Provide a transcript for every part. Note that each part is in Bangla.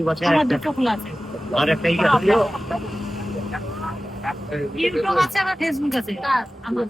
ইউটিউব আছে আর আমার একটা দুটো খোলা আছে। আর একটা ইয়ে আছে। ইউটিউব আছে আবার ফেসবুক আছে? আমার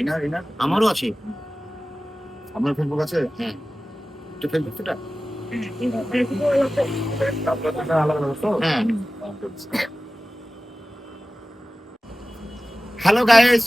ইনার ইনার? আমারও আছে। আপনার ফেসবুক আছে? হ্যাঁ। তো ফেসবুক আলাদা তো? হ্যাঁ। হ্যালো গাইস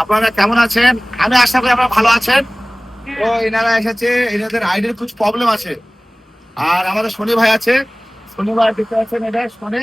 আপনারা কেমন আছেন? আমি আশা করি আপনারা ভালো আছেন। তো এনারা এসেছে। এনাদের আইডির কিছু প্রবলেম আছে। আর আমাদের শনি ভাই আছে। শনি ভাই দেখতে পাচ্ছেন এটা শনি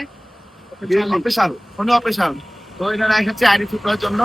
অফিসাল শনি অফিসাল তো এনারা এসেছে আইডি ঠিক করার জন্য।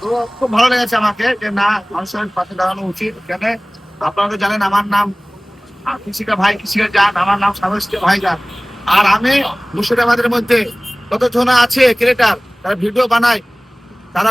তো খুব ভালো লেগেছে আমাকে যে না মানুষের পাশে দাঁড়ানো উচিত। এখানে আপনারা তো জানেন আমার নাম কৃষিকা ভাই কৃষিকা যান আমার নাম সামস্টিক ভাই যান আর আমি মুর্শিদাবাদের মধ্যে কত জন আছে ক্রিয়েটার তারা ভিডিও বানায়। তারা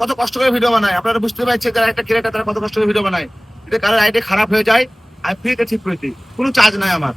কত কষ্ট করে ভিডিও বানায়? আপনারা বুঝতে পারছেন যারা একটা ক্রিয়েটার তারা কত কষ্ট করে ভিডিও বানায়। যদি কারোর আইডি খারাপ হয়ে যায় আমি ফ্রিতে ঠিক করে দিই। কোনো চার্জ নাই আমার।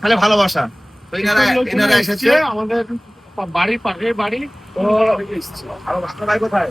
খালি ভালোবাসা। এনারা এনারা এসেছে আমাদের বাড়ির পাশে বাড়ি। তো আর আপনার ভাই কোথায়?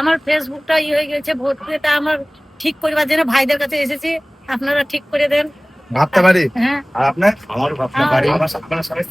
আমার ফেসবুকটা ইয়ে হয়ে গেছে ভর্তি এটা আমার ঠিক করবার জন্য ভাইদের কাছে এসেছি। আপনারা ঠিক করে দেন। ভাবতে পারি হ্যাঁ। আর আপনার? আমারও ভাবতে। পারি আমার আপনার স্বামী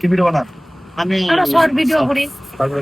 কি ভিডিও বানান? আমি শর্ট ভিডিও করি।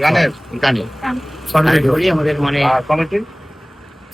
গানের? গানে। শর্ট ভিডিও করি আমাদের মানে কমেডি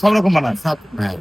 সব রকম বানান হ্যাঁ।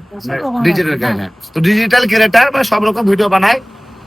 ডিজিটাল হ্যাঁ। তো ডিজিটাল মানে সব রকম ভিডিও বানায়।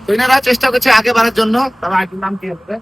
তো এনারা চেষ্টা করছে আগে বাড়ার জন্য। তার আইটির নাম কি হবে?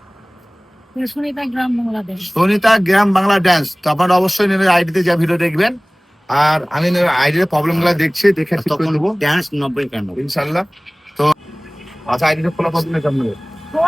সুনিতা গ্রাম বাংলাদেশ। সনিতা গ্রাম বাংলা ড্যান্স তো আপনারা অবশ্যই এনাদের আইডিতে যা ভিডিও দেখবেন। আর আমি আইডির প্রবলেমগুলো দেখছি দেখে ঠিক করে তখন দেবো ডান্স নব্বই কেন? ইনশাল্লাহ। তো আচ্ছা আইডিতে ফলো করবেন আপনাদের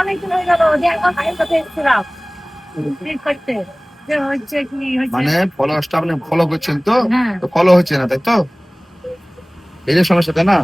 অনেকদিন হয়ে গেল যে এসেছিলাম ঠিক করতে মানে ফলোয়ার্সটা আপনি ফলো করছেন তো? হ্যাঁ। ফলো হচ্ছে না তাই তো? এই যে সমস্যা তাই না?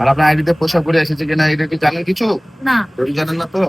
আর আপনার আইডিতে পোশাক করে এসেছে কিনা এটা কি জানেন কিছু? না। জানেন না তো?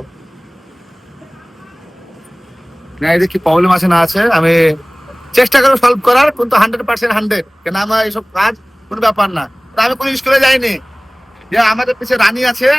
না কি প্রবলেম আছে না আছে আমি চেষ্টা করব সলভ করার কিন্তু হান্ড্রেড পার্সেন্ট হান্ড্রেড কেন আমার এইসব কাজ কোনো ব্যাপার না। আমি কোনো স্কুলে যাইনি। যে আমাদের পিছে রানী আছে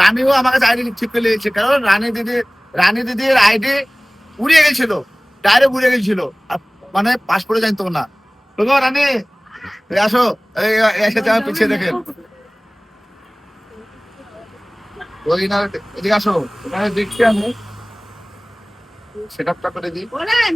রানীও আমার কাছে আইডি ঠিক করে নিয়েছে কারণ রানী দিদি রানী দিদির আইডি উড়িয়ে গেছিল। ডাইরেক্ট উড়িয়ে গেছিল। মানে পাসপোর্টে জানতো না। তো গো রানী আসো এসেছে আমার পিছিয়ে দেখেন। ওই না এদিকে আসো দেখছি আমি। সেট আপটা করে দিই। বলেন।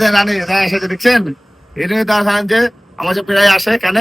যে হ্যাঁ এসেছে দেখছেন? এই তার জানেন আমার যে প্রায় আসে কেন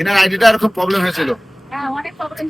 এনার আইডিটা আর খুব প্রবলেম হয়েছিল। হ্যাঁ অনেক প্রবলেম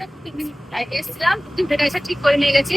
এসে ঠিক করে নিয়ে গেছি।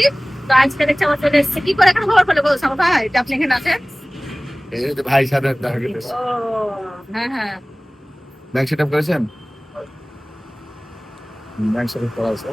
তো আজকে দেখছি আমার চলে এসেছে। কি করে এখন খবর পেলে বলছো আমার ভাই যে আপনি এখানে আছেন? এই যে ভাই সাথে দেখা গেছে হ্যাঁ হ্যাঁ। ব্যাংক সেট আপ করেছেন? ব্যাংক সেট আপ করা আছে।